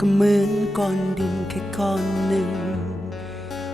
ก็เหมือนก้อนดินแค่ก้อนหนึ่ง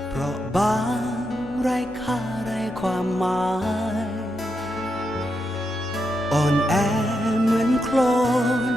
เพราะบางไร้ค่าไร้ความหมาย อ่อนแอเหมือนโคลน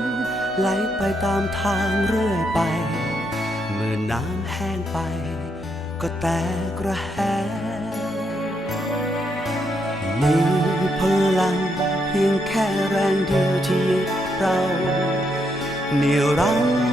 ไหลไปตามทางเรื่อยไป เมื่อน้ำแห้งไป ก็แตกระแหมีพลังเพียงแค่แรงเดียวที่เราเหนี่ยวรั้ง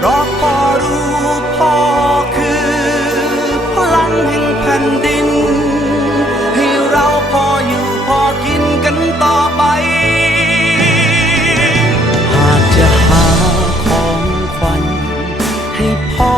เพราะพ่อรู้พ่อคือพลังแห่งแผ่นดิน ให้เราพออยู่พอกินกันต่อไป หากจะหาของขวัญให้พ่อ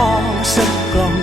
สักกล่อง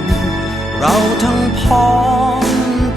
เราทั้งพ้อง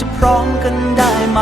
จะพร้อมกันได้ไหม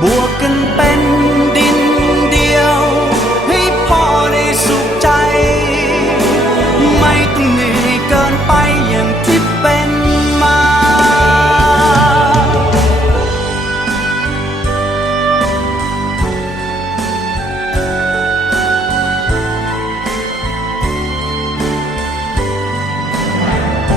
บวกกันเป็น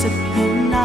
สักเพียงไหน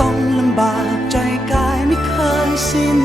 ต้องลำบากใจกายไม่เคยสิ้น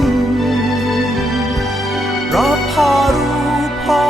เพราะพ่อรู้พ่อ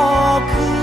คือ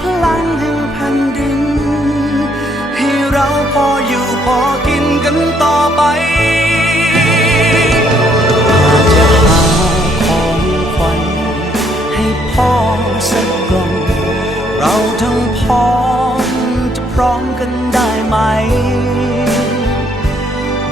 พลังแห่งแผ่นดิน ให้เราพออยู่พอกินกันต่อไปอาจจะหาของขวัญให้พ่อสักกล่องเราทั้ง กันได้ไหม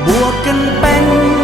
บวกกันเป็น